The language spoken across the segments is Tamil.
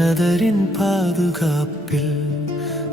உன்னதரின் பாதுகாப்பில்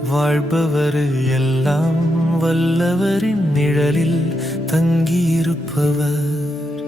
வாழ்பவர் எல்லாம் வல்லவரின் நிழலில் தங்கியிருப்பவர்.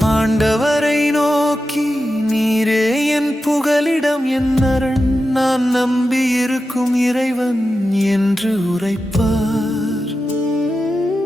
ஆண்டவரை நோக்கி நீரே என் புகலிடம் என்னரண் நான் நம்பியிருக்கும் இறைவன் என்று உரைப்பார்.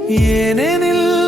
ஏனெனில்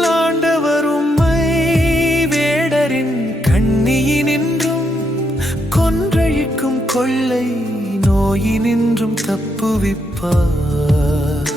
கொள்ளை நோயினின்றும் தப்புவிப்பார்.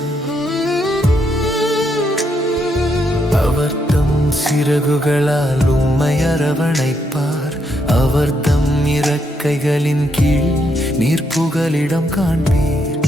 அவர் தம் சிறகுகளால் உம்மை அரவணைப்பார். அவர் தம் இறக்கைகளின் கீழ் நீர்ப்புகலிடம் காண்பீர்.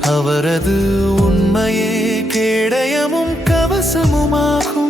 அவரது உண்மையே கேடயமும் கவசமுமாகும்.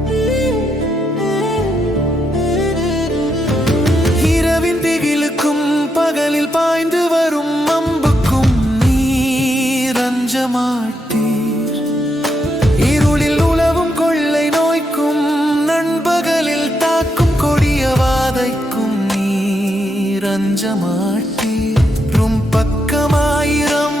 நீர் அஞ்ச மாட்டீரும் பக்கமாயிரம்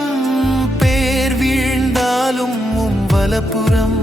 பேர் வீழ்ந்தாலும் உம் வலப்புறம்.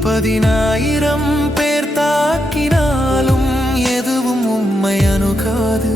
பதினாயிரம் பேர் தாக்கினாலும் எதுவும் உம்மை அணுகாது.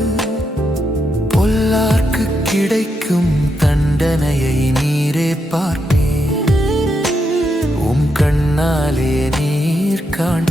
பொல்லார்க்கு கிடைக்கும் தண்டனையை நீரே பார்ப்பீர் உம் கண்ணாலே நீர் காண்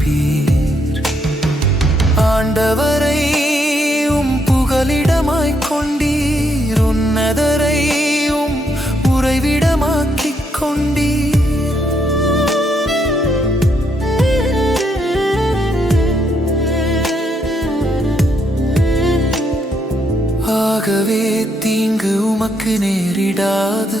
ஆகவே தீங்கு உமக்கு நேரிடாது.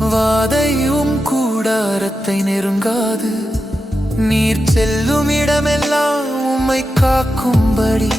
வாதையும் கூடாரத்தை நெருங்காது. நீர் செல்லும் இடமெல்லாம் உம்மை காக்கும்படி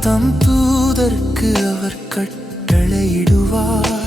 தம் தூதற்கு அவர் கட்டளையிடுவார்.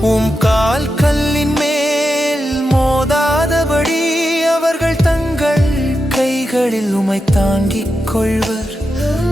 உம் கால் கல்லின் மேல் மோதாதபடி அவர்கள் தங்கள் கைகளில் உமை தாங்கிக் கொள்வர்.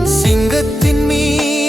சிங்கத்தின் மீதும்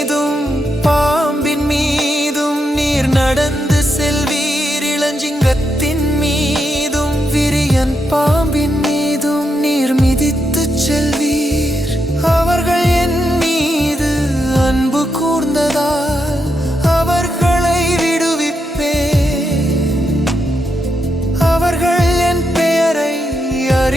மீதும் நீர் நடந்து செல்வீர். இளஞ்சிங்கத்தின் மீதும் விரியன் பாம்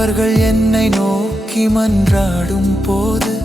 அவர்கள் என்னை நோக்கி மன்றாடும் போது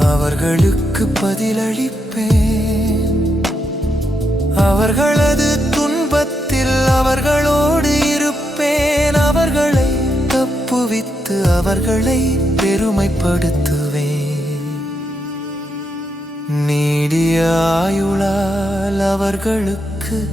அவர்களுக்கு பதிலளிப்பேன். அவர்களது துன்பத்தில் அவர்களோடு இருப்பேன். அவர்களை தப்புவித்து அவர்களை பெருமைப்படுத்துவேன். நீடிய ஆயுளால் அவர்களுக்கு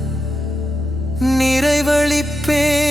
நிறைவளிப்பேன்.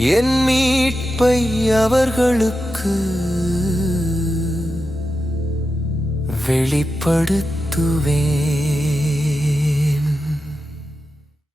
என் மீட்பை அவர்களுக்கு வெளிப்படுத்துவேன்.